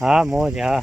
હા મોજ હા.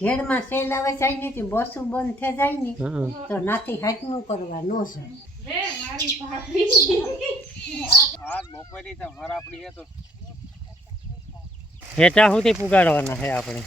ઘેરમાં સેલ આવે જાય ને તે બસું બંધ થઈ જાય ને તો નાથી હાટનું કરવા નો છે હેઠા સુધી પુગાડવાના છે આપણે.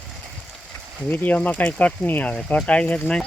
વિડીયોમાં કંઈ કટ નહીં આવે. કટ આવી છે નહીં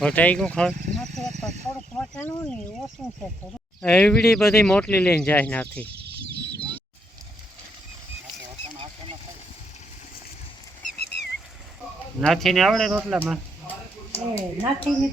વટાઈ ગયું ખર? એવડી બધી મોટલી લઈને જાય નાથી. નાથી ને આવડે રોટલામાં? એ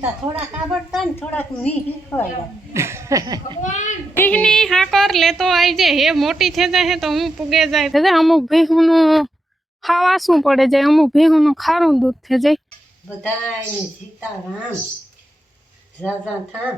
તો થોડાક આવડતા ને થોડાક મી શીખવાડ્યા. ભીહની હાકર લેતો આવી જાય હે મોટી થઈ જાય તો હું પૂગે જાય. થઈ જાય અમુક ભીહનું ખાવાસું પડે જાય અમુક ભીહનું ખારું દૂધ થઈ જાય. બધાય સીતારામ રાજા થા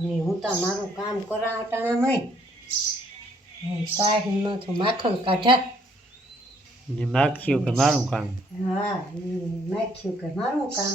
ને હું તો મારું કામ કરાવટાણામાં સાહેબમાંથી માખણ કાઢ્યા. ને માખ્યું કે મારું કામ. હા નાખ્યું કે મારું કામ.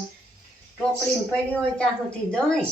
ટોપડીમાં પડ્યું હોય ત્યાં સુધી દોઈ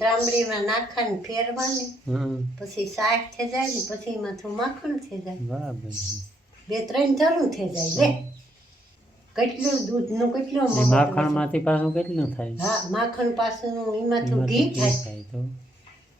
ત્રાંબડીમાં નાખવાની ફેરવાની પછી શાક થઈ જાય ને પછી એમાંથી માખણ થઈ જાય. બરાબર બે ત્રણ જરૂર થઈ જાય લે. કેટલું દૂધનું કેટલું માખણમાંથી પાછું કેટલું થાય? હા માખણ પાછું એમાંથી ઘી થાય. તો?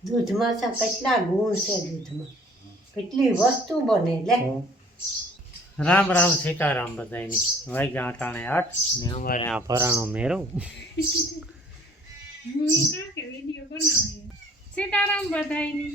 દૂધમાં કેટલા ગુણ છે દૂધમાં. કેટલી વસ્તુ બને લે. રામ રામ સીતારામ બધાની વાગ્યા અટાણે આઠ ને અમારે આ ભરાણો મેરો સીતારામ બધાની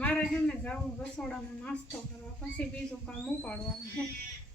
મારે છે ને જવું રસોડામાં નાસ્તો કરવા, પછી બીજું કામ ઉપાડવાનું છે.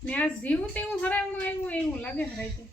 ને આ જીવ તેવું હરાવણું આવ્યું, એવું લાગે હરાઈ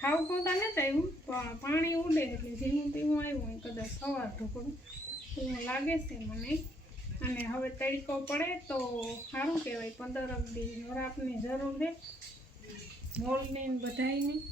ખાવું ખોતા નથી આવ્યું, પણ પાણી ઉડે એટલે જીવું તેવું આવ્યું કદાચ સવાર ઢોકળું. એવું લાગે છે મને. અને હવે તડકો પડે તો સારું કહેવાય પંદર દી વરાપની જરૂર છે. મોલની બધાયની.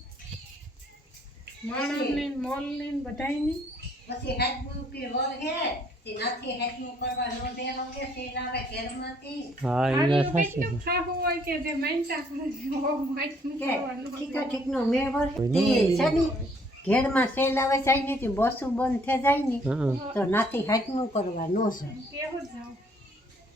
માણસની મોલની બધાયની. પછી હાથનું કે વર હે તે નથી હાથનું કરવા નો દેવો કે તે લાવે ઘરમાંથી. હા એ ના છે. ખાવું હોય કે જે માનતા કરે છે, ઓ માથું કે ખાવાનું ઠીકા ઠીકનો મેવર તે નહીં. ઘેરમાં સેલ આવે જાય ને તે બસું બંધ થઈ જાય ને હં. તો નાથી હાથનું કરવા નો છે કેવું જાવ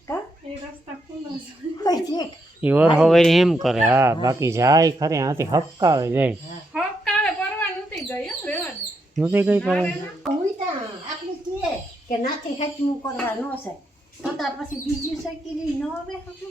કા? એ રસ્તા ખુલ્લો છે. કોઈ છે ઈ વર હવે એમ કરે હા બાકી જાય ખરે હાથી હપકાવે જાય. હપકાવે પરવા નથી ગઈ રહેવા દે. નથી કઈ પડે હું તા કહે કે નાથી હાથનું કરવા નો છે તો તાર પછી બીજું શકી ન આવે હવે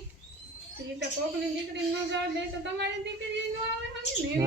એ તો કોકની દીકરી ન જાવ દે તો તમારી દીકરી ન આવે હજી ને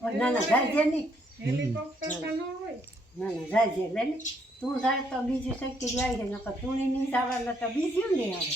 ન નડે ના ના જાય નહીં હેલિકોપ્ટર તો ન હોય ના ના જાય છે લે ને તું જાય તો બીજું શક્તિ જાય છે નકર તું નહીં આવે તો બીજું નહીં આવે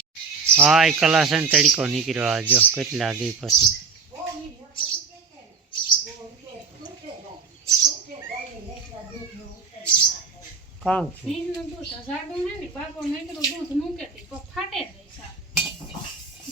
હા એ કલા છે ને તડકો નીકળ્યો આ જો કેટલા દી પછી કામ છે ભીંડનું દૂધ આ જાડું હે ને બાપો નીકળું દૂધ મૂકે તી પણ ફાટે જાય સાવ.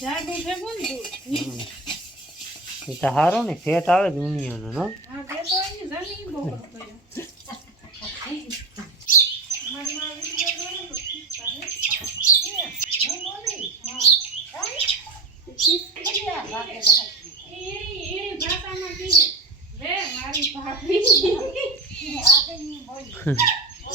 જાડું ભેગું ને દૂધ એ તો સારો ને ફેટ આવે દુનિયાનો નો.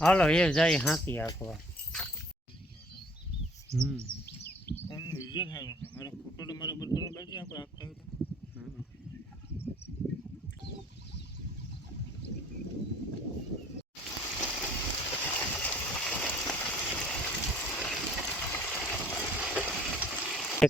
હાલો એ જાય હાથી આખવા હમ હમ. એક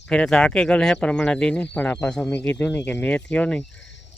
ફેરે તો આકે ગયેલ હે પ્રમાણા દીને, પણ આ પાછો મેં કીધું ને કે મેં થયો નહીં.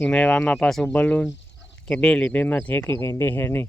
એ મેં આમાં પાછું બલૂન કે બેલી બેમાંથી એકી કંઈ બેહે નહીં.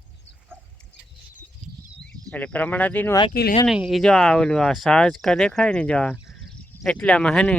એટલે પ્રમાણાદીનું હાકીલ હે ને એ જો આ ઓલું આ સાજ કા દેખાય ને જો આ એટલામાં હે ને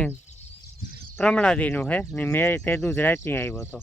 પ્રમાણાદીનું હે, ને મેં તે દૂધ રાતી આવ્યો હતો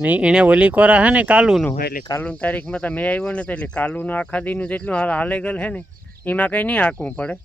ને એણે ઓલી કોરા હે ને કાલુનું એટલે કાલુની તારીખમાં તો મેં આવ્યો ને તો એટલે કાલુનું આખા દીનું જેટલું હાલ હાલે ગયેલ હે ને, એમાં કંઈ નહીં હાંકવું પડે.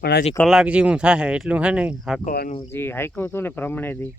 પણ હજી કલાક જેવું થાય એટલું હે ને, હાંકવાનું જે હાંક્યું હતું ને પ્રમણે દી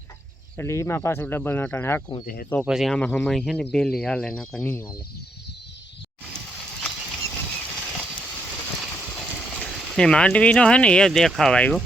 એટલે એમાં પાછું ડબલ નટાણે હાંકવું છે. તો પછી આમાં હમાય છે ને, બેલી હાલે, નકર નહીં હાલે. એ માંડવીનો હે ને, એ દેખાવ આવ્યો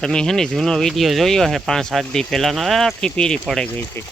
તમે હે ને જૂનો વીડિયો જોયો હે, પાંચ સાત દી પહેલાંનો આખી પીરી પડી ગઈ હતી.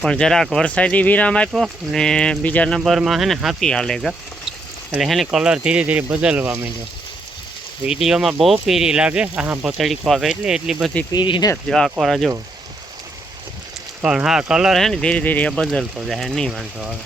પણ જરાક વરસાદી વિરામ આપ્યો ને બીજા નંબરમાં હે ને હાથી હાલે ગા. એટલે હે ને કલર ધીરે ધીરે બદલવા માંડ્યો. વિડીયોમાં બહુ પીરી લાગે. આમ તડીકો આવે એટલે એટલી બધી પીરી ને જો આ કોરા જો. પણ હા, કલર હે ને ધીરે ધીરે એ બદલતો જાય નહીં વાંધો આવે.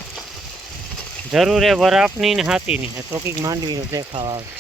જરૂર એ વરાપની ને હાથીની હે, તો કંઈક માંડવીનો દેખાવ આવે.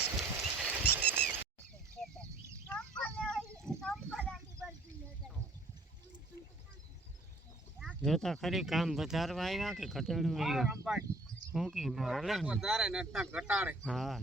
જોતા ખરી કામ વધારવા આવ્યા કે ઘટાડવા આવ્યા? શું કે હાલે વધારે ને એટલા ઘટાડે. હા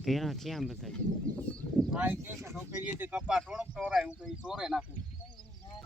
ભેણા થયા બધા. આ કે છે નોકરીએથી કપા થોડોક ટોરાય હું કઈ ચોરે નાખું.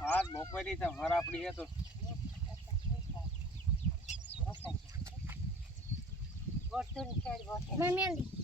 હા બપોરી તો હે તો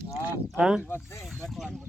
હા? હા ઘટવાનું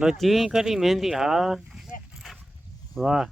બધી કરી મહેંદી હા. વાહ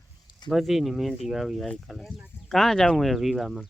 બધીની મહેંદી આવી આઈ કલર. કાં જાવું એ વિવાહમાં?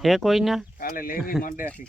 છે કોઈ ના કાલે લેવી મંડે છે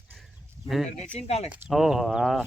મંડે ગઈ કાલે? ઓહો હા.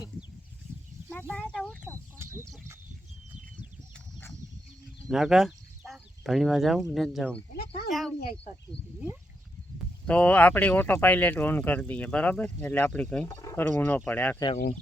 નાકા ભણીવા જાઉં ને જ જાઉં. નહીં કરતી તો આપણી ઓટો પાયલટ ઓન કરી દઈએ બરાબર? એટલે આપણે કંઈ કરવું ન પડે. આખે આખું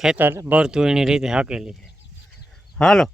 ખેતર ભરતું એની રીતે હાકેલી છે. હાલો.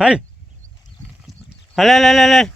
હાલ. હાલ હાલ હાલ હાલ.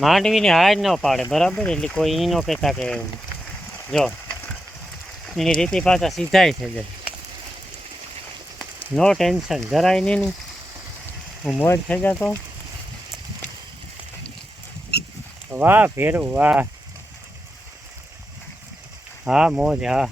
માંડવીની હાજ ન પાડે, બરાબર? એટલે કોઈ ઈ ન કહેતા કે જો, એની રીતિ પાછા સીધાય જાય. નો ટેન્શન, જરાય નહીં હું મોજ થઈ જતો. વાહ ફેરું વાહ. હા, મોજ, હા.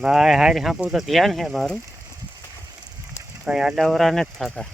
ભાઈ હારી હાપું તો ધ્યાન છે મારું. કંઈ આડાવરા નથી થતા.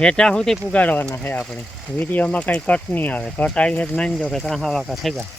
હેઠા સુધી પુગાડવાના છે આપણે. વિડીયોમાં કંઈ કટ નહીં આવે. કટ આવી છે માની માનજો કે ત્રણ વાકા થઈ ગયા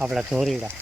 આપણા ધોરીડા.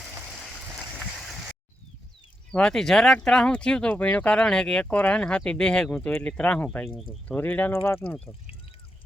વાતી જરાક ત્રાહું થયું હતું પણ એનું કારણ છે કે એક વાર હે ને હાથી બેહે ગયું હતું એટલે ત્રાહું પાઈ ગયું હતું. ધોરીડાનો વાક નહોતો.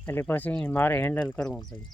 એટલે પછી મારે હેન્ડલ કરવું પડ્યું.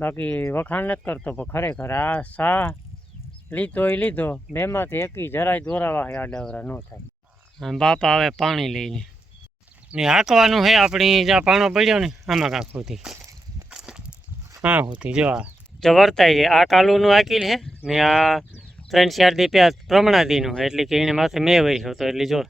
બાકી વખાણ નથી કરતો પણ ખરેખર આ સા લીધો એ લીધો. બેમાંથી એકી જરાય દોરાવા આ ડવરા ન થાય. બાપા આવે પાણી લઈને ને હાંકવાનું છે આપણી જ્યાં પાણો પડ્યો ને આમાં કાંક સુધી. હા સુધી જો આ. જો વર્તાય છે. આ કાલુનું આકીલ છે ને આ ત્રણ ચાર દી પ્યા પ્રમણાદીનું એટલે કે એને માથે મેં વર્યો હતો એટલે જો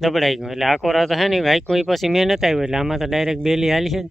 દબડાઈ ગયું. એટલે આકોરા કોરા તો હે ને હાઈકું પછી મેં નતા આવ્યું એટલે આમાં તો ડાયરેક્ટ બેલી હાલી છે ને.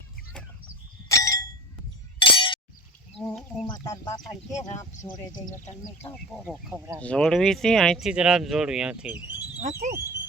જોડવી હતી અહીંથી જ રાત જોડવી અહીંથી.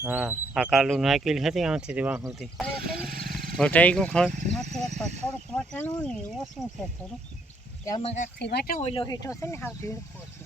હા આ કાલુનું આકીલ હતી આથી દેવા હતી. વટાઈ ગયું ખબર નથી તો થોડુંક વટાણું ને ઓછું છે થોડુંક. આમાં કાંકથી વાટા ઓઈલો હેઠો છે ને હાવ ભીડકો છે.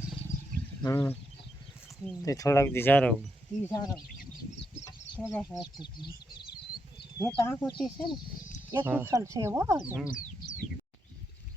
હા તે થોડાક દી જારવું ઈ સારો હતી મેં તો આંખોતી છે ને એક હા. છે એવો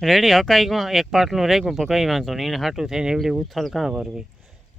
રેડી હકાઈ ગયું. એક પાટલું રહી ગયું પણ કંઈ વાંધો નહીં. એને હાટું થઈને એવડી ઉથલ કાં કરવી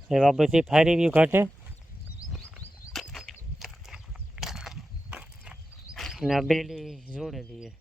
એ બાબતે ફારી ગયું ઘાટે. ને, બેલી જોડે દઈએ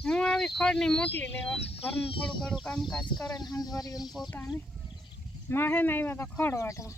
હું આવી ખડની મોટલી લેવા. ઘરનું થોડું ઘણું કામકાજ કરે ને હંજવારીઓને પોતાને. માહે ને આવ્યા તો ખડ વાટવા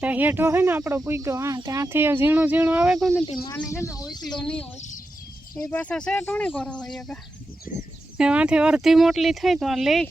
તો હેઠો હે ને આપણો પૂગ્યો, હા ત્યાંથી ઝીણું ઝીણું આવે ગયું નથી માને હે ને ઓઈસલો નહીં હોય. એ પાછા છે ટોણી કોરા હોય ને આથી અડધી મોટલી થઈ તો આ લઈ.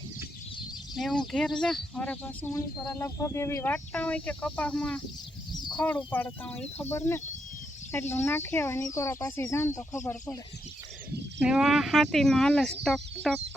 ને હું ઘેર જા. અરે પાછું ઉણી પર લગભગ એવી વાટતા હોય કે કપાસમાં ખડ ઉપાડતા હોય એ ખબર ને? એટલું નાખી આવે નિકોરા પાછી જાન તો ખબર પડે. ને આ હાથીમાં હાલે છે ટક ટક.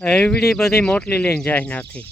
એવડી બધી મોટલી લઈને જાય નાથી.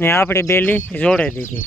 ને આપણી બેલી જોડે દીધી.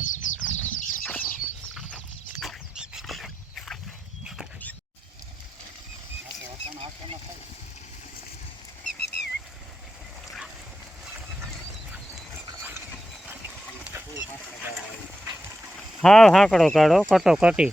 હા હાકડો કાઢો કટો કટી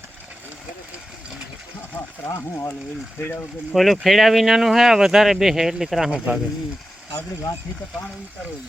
ઓલું ખેડા વિનાનું હે વધારે બેહે એટલે ત્રાહું ભાગે. આપણી ગાંઠી તો પાણી ઉતારવું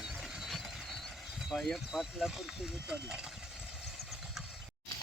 એક પાટલા પૂરતી જ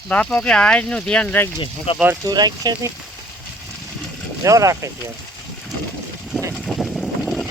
બાપો કે આજનું ધ્યાન રાખજે. હું કે ભરતું રાખશે જો રાખે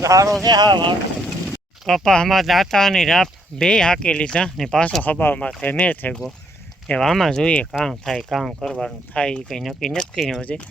ગાળો છે હા વાળો. કપાસમાં દાતા અને રાપ બે હાકી લીધા ને પાછો હબાવમાં થઈ મેં થઈ ગયો એ આમાં જોઈએ કામ થાય કામ કરવાનું થાય એ કંઈ નક્કી નથી ને હજી.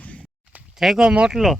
થઈ ગયો મોટલો.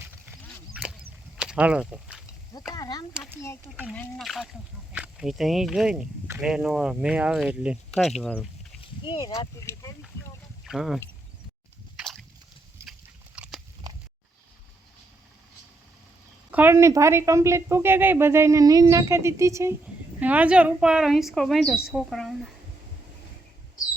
હાલો તો. એ તો અહીં જોઈ ને મેં નો મેં આવે એટલે કાંઈ ગયો હા. ખળની ભારી કમ્પ્લીટ પૂકે ગઈ બધાને નીંદ નાખી દીધી છે. વાજર હાજર ઉપાડો હિંસકો બાંધ્યો છોકરાઓનો.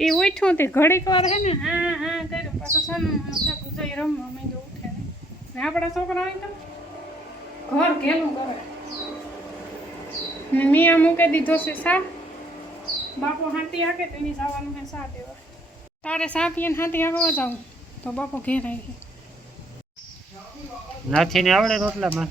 એ ઉઠ્યું તે ઘડીક વાર હે ને હા હા કર્યું. પાછું સાનું જઈ રમવા માંડ્યો ઉઠે ને. ને આપણા છોકરા હોય તો? ઘર ઘેલું કરે. ને મિયા મૂકી દીધો છે સા બાપુ હાથી હાકે તો એની જવાનું હે સા દેવા તારે સા પીને હાથી હાકવા જાઉં તો બાપુ ઘેર આવી નાથીને આવડે રોટલામાં?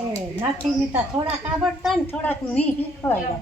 એ નાથી નીતા થોડાક આવડતા ને થોડાક મી શીખવાડ્યા.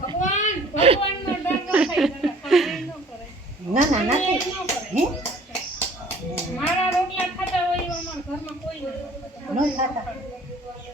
ભગવાન ભગવાનનો ડર ન થાય તને, પણ એ ન કરે. ના ના નથી હે? મારા રોટલા ખાતા હોય એવા અમારા ઘરમાં કોઈ ન ખાતા.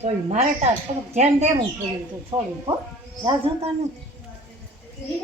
તો મારે તાર થોડુંક ધ્યાન દેવું પડ્યું તો થોડુંક હો. જાજુતા નથી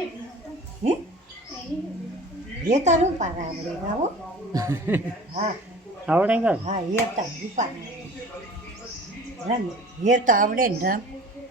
હે? દેતા રૂપા આવડે આવો. હા. આવડે કે? હા હેરતા રૂપા રામ હેરતા આવડે ને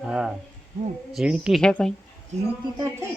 હા. હમ. ઝીણકી છે કઈ? જિંદગી તો થઈ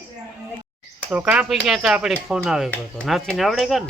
તો કાં પી ગયા તા આપણે ફોન આવે તો. કે ને રોટલો? આવડે ગયો ન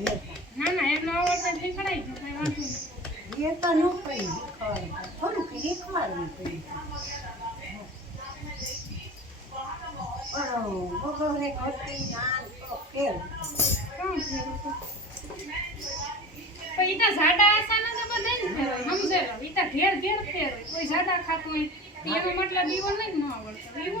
તો ઘેર ઘેર કોઈ જાડા ખાતું હોય તો એનો મતલબ એવો નહીં ન આવડતો. ઈવો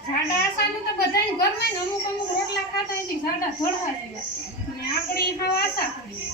હોય. આશાનું તો બધાને ઘરમાં ને અમુક અમુક રોટલા ખાતા હોય તે જાડા ધોળવા જેવા. ને આપણી હાવ આશા કરી.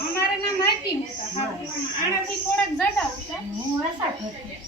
અમારે નામ માટી હતા હાવ. આનાથી થોડાક જાડા હતા હું આશા કરી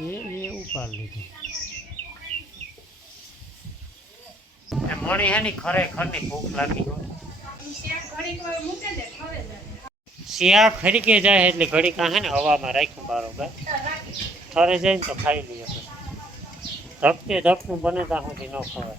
એ ઉપાડ લીધી મણી હેની ખરેખરની ભૂખ લાગી ઘડીક શિયા ખરીકે જાય એટલે ઘડી કાં હે ને હવામાં રાખ્યું બરોબર ઠરે જાય ને તો ખાઈ લઈએ ધપકે ધપનું બને ત્યાં સુધી ન ખવાય.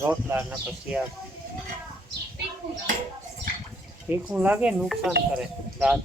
રોટલા ને પછી આ તીખું લાગે. નુકસાન કરે દાંત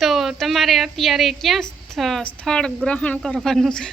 તો તમારે અત્યારે ક્યાં સ્થ- સ્થળ ગ્રહણ કરવાનું છે?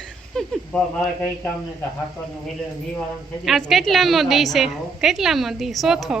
આજ કેટલામો દી છે કેટલામો દી ચોથો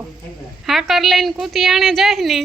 હાકર લઈને કુતિયાણે જાય ને?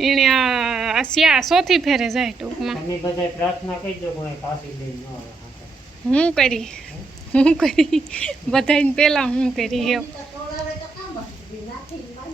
એને આ સ્યા સોથી ફેરે જાય ટૂંકમાં. હું કરી? હું કરી? બધાને પેલા હું કરી એમ.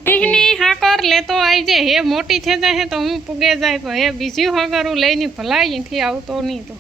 સિંહની હાકર લેતો આવી જાય હે મોટી થઈ જાય તો હું પૂગે જાય. પણ હે બીજી હાકર હું લઈને ભલાઈથી અહીંથી આવતો નહીં તો.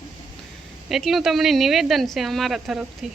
એટલું તમને નિવેદન છે અમારા તરફથી.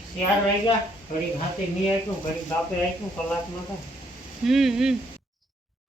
હમ હમ.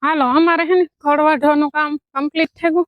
હાલો, અમારે હે ને ખડવાઢવાનું કામ કમ્પ્લીટ થઈ ગયું.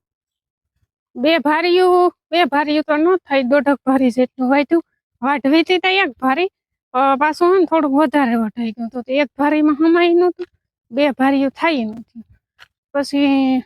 બે ભારીયું બે ભારીયું તો ન થાય, દોઢક ભારી જેટલું વાયતું વાઢવી હતી તો એક ભારી પાછું હે ને થોડુંક વધારે વઢાઈ ગયું તો એક ભારીમાં હમાય નહોતું, બે ભારીયું થાય નથી પછી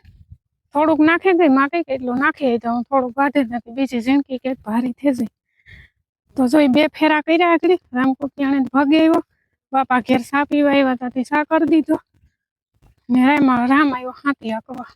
થોડુંક નાખી ગઈ, માં કઈ એટલું નાખી તો હું થોડુંક વાઢી નથી બીજી જિંદગી કે ભારી થઈ જાય તો જોઈ બે ફેરા કર્યા આગળ રામકુટિયાણે ભગે આવ્યો. બાપા ઘેર સાપી આવ્યા હતા તે સા કરી દીધો. ને એમાં રામ આવ્યો હાથી આંકવા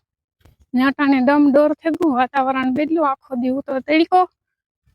ને અટાણે દમ ડોર થેગું, વાતાવરણ બદલ્યું, આખો દી તો તડકો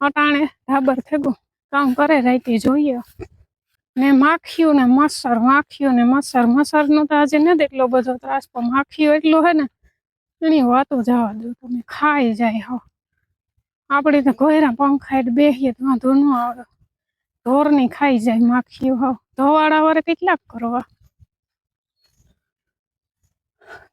અટાણે ધાબર થેગું, કામ કરે રાઈતી જોઈએ. ને માખીયું ને મચ્છર માખીયું ને મચ્છર નો તો આજે નથી એટલો બધો ત્રાસ, પણ માખીઓ એટલો હે ને, એની વાતો જવા દો, તમે ખાઈ જાય હો. આપણે તો ઘોયરા પંખાઈ બેહીએ તો વાંધો ન આવે. ઢોરની ખાઈ જાય માખીઓ હો. ધોવાળા વાળે કેટલાક કરવા.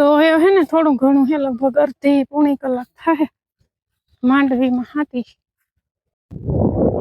તો એ હે ને થોડું ઘણું હે, લગભગ અડધી પોણી કલાક થાય માંડવીમાં હાથી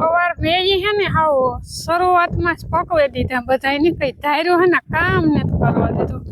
અવાર વેજી હે ને, હાવ શરૂઆતમાં જ પકવે દીધા બધા એની કઈ ધાર્યું હે ને, કામ ને કરવા દીધું.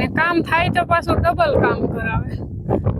ને કામ થાય તો પાછું ડબલ કામ કરાવે.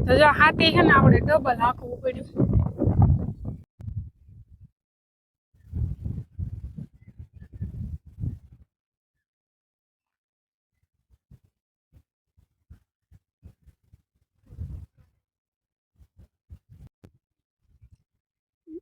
તો જો હાથી હે ને, આપણે ડબલ હાંકવું પડ્યું.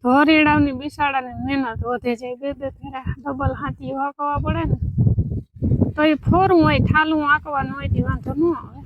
ધોરેડાની બિસાડાની મહેનત વધે છે. બે બે ફેરા ડબલ હાથી હાંકવા પડે ને તો એ ફોરું હોય ઠાલું આંકવાનું હોય તે વાંધો ન આવે.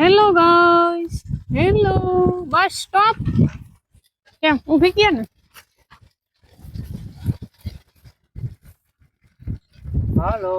Hello guys hello bus stop. કેમ ઊભી ગયા ને? હાલો.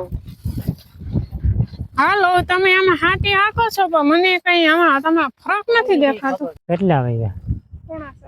હાલો તમે આમાં હાથી હાંકો છો પણ મને કઈ આમાં તમે ફરક નથી દેખાતો. કેટલા વાગ્યા?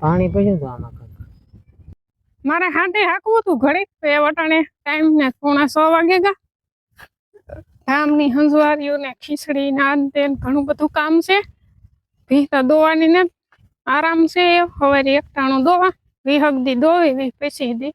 પાણી પડ્યું તો આમાં મારે હાથે હાકવું હતું ઘડીક એ વટાણે ટાઈમ ને પોણા સો વાગે ગા. ગામની હંજવારીઓ ને ખીચડી ના ને ઘણું બધું કામ છે. ભીતા દોવાની ને આરામ છે સવારે એકટાણું દોવા વિહક દી દોવી વી પછી દી.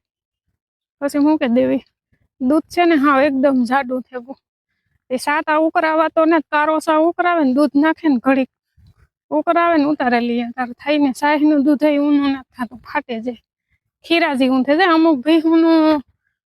પછી હું કે દેવી, દૂધ છે ને હા એકદમ જાડું થયું એ સાતા ઉકરાવા તો ને તારો સા ઉકરાવે ને દૂધ નાખે ને ઘડીક ઉકરાવે ને ઉતારે લઈએ તારે થઈને સાહીનું દૂધ એ ઊનું નથી થતું ફાટે જાય. ખીરા જેવું થઈ જાય. અમુક ભીહુનું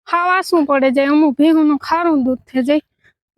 ખાવાસું પડે જાય અમુક ભીહુનું ખારું દૂધ થઈ જાય.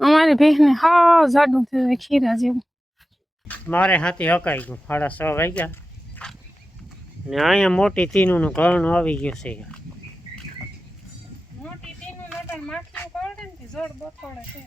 અમારી ભીહને હાવ જાડું થઈ જાય ખીરા જેવું. મારે હાથી હકાઈ ગયું. સાડા છ વાગ્યા. ને અહીંયા મોટી તીનુંનું ઘરનું આવી ગયું છે. મોટી તીનું માખીઓ કરડે ને જડ બથોડે છે.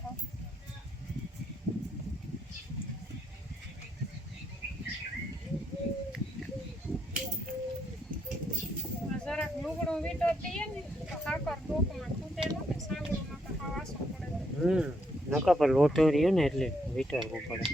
જરાક લુગડું વીંટો દઈએ ને, તો હાકર ડોકમાં ખૂટે ન કે સાંગળું નકર હાવ આસું પડે. હમ નકા પર લોટો રહ્યો ને એટલે વિચારવું પડે.